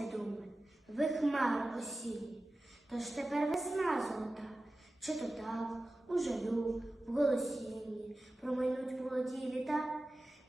серце думи, ви хмари осінні, тож тепер весна золота, чи то так, у жалю, в голосінні, промайнуть молоді літа.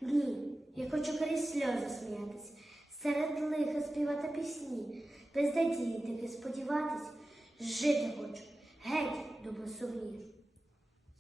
Ні, я хочу крізь сльози сміятись, серед лиха співати пісні, без надії таки сподіватись, жити хочу, геть до сумнів.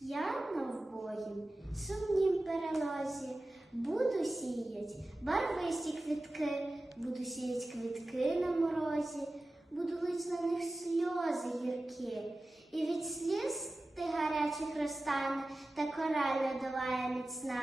Я на вбогім, сумнім перелозі, буду сіять барвисті квітки, буду сіять квітки на морозі, буду лить на них сльози гіркі, і від сліз ти гарячих розтане, та кора льодова і міцна.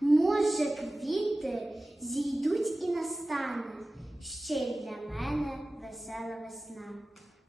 Може, квіти зійдуть і настане, ще й для мене весела весна.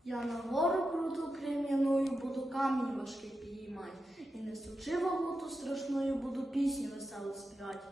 Я на гору круту крем'яною буду камінь важкий підіймать, і несучи вагуту страшною буду пісню веселу співать.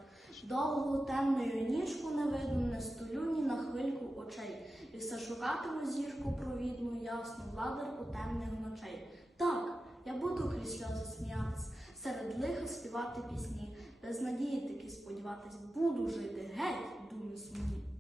Довгу темною ніжку не видно, не столю ні на хвильку очей, і все шукатиму зірку провідну, ясну владарку темних ночей. Так, я буду крізь сльози сміятись, серед лиха співати пісні, без надії таки сподіватись, буду жити геть, думи сумні.